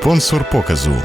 Спонсор показу.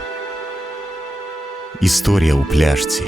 Історія у пляшці.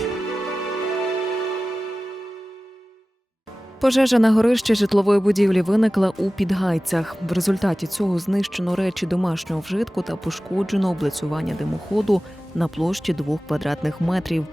Пожежа на горищі житлової будівлі виникла у Підгайцях. В результаті цього знищено речі домашнього вжитку та пошкоджено облицювання димоходу на площі двох квадратних метрів.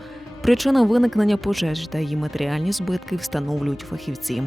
Причина виникнення пожежі та її матеріальні збитки встановлюють фахівці.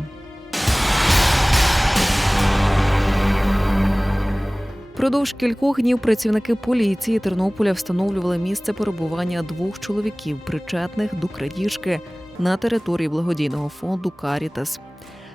Продовж кількох днів працівники поліції Тернополя встановлювали місце перебування двох чоловіків, причетних до крадіжки на території благодійного фонду Карітас.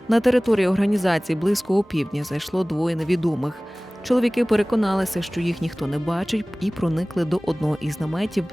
На території організації близько опівдня зайшло двоє невідомих. Чоловіки переконалися, що їх ніхто не бачить, і проникли до одного із наметів,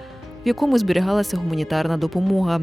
в якому зберігалася гуманітарна допомога.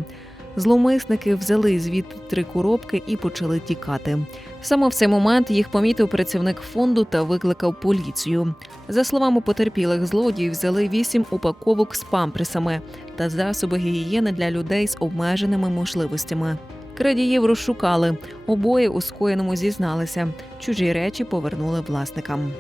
Зловмисники взяли звідти три коробки і почали тікати. Саме в цей момент їх помітив працівник фонду та викликав поліцію. За словами потерпілих, злодії взяли вісім упаковок з памперсами та засоби гігієни для людей з обмеженими можливостями. Крадіїв розшукали. Обоє у скоєному зізналися. Чужі речі повернули власникам.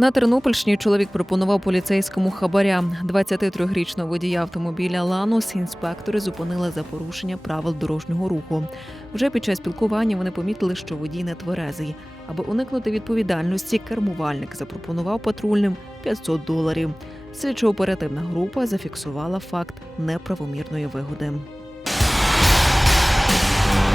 На Тернопільщині чоловік пропонував поліцейському хабаря. 23-річного водія автомобіля Ланос інспектори зупинили за порушення правил дорожнього руху. Вже під час спілкування вони помітили, що водій не тверезий. Аби уникнути відповідальності, кермувальник запропонував патрульним 500 доларів. Слідчо-оперативна група зафіксувала факт неправомірної вигоди.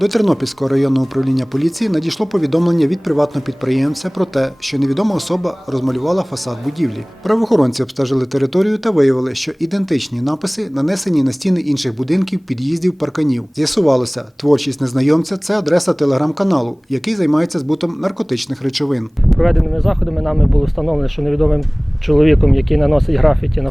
До Тернопільського районного управління поліції надійшло повідомлення від приватного підприємця про те, що невідома особа розмалювала фасад будівлі. Правоохоронці обстежили територію та виявили, що ідентичні написи нанесені на стіни інших будинків, під'їздів, парканів. З'ясувалося, творчість незнайомця це адреса телеграм-каналу, який займається збутом наркотичних речовин. Проведеними заходами нами було встановлено, що невідомим чоловіком, який наносить графіті на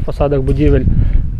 фасадах будівель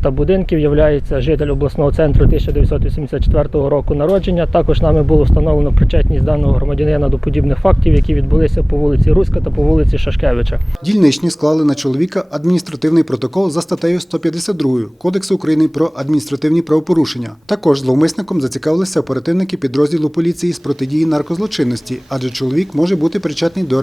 та будинків, є житель обласного центру 1984 року народження. Також нами було встановлено причетність даного громадянина до подібних фактів, які відбулися по вулиці Руська та по вулиці Шашкевича. Дільничні склали на чоловіка адміністративний протокол за статтею 152 Кодексу України про адміністративні правопорушення. Також зловмисником зацікавилися оперативники підрозділу поліції з протидії наркозлочинності, адже чоловік може бути причетний до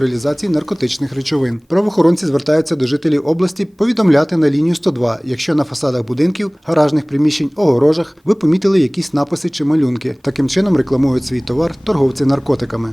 реалізації наркотичних речовин. Правоохоронці звертаються до жителів області повідомляти на лінію 102, якщо на фасадах будинків, гаражних приміщень, огорожах ви помітили якісь написи чи малюнки. Таким чином рекламують свій товар торговці наркотиками.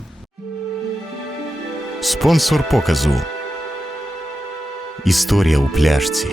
Спонсор показу. Історія у пляшці.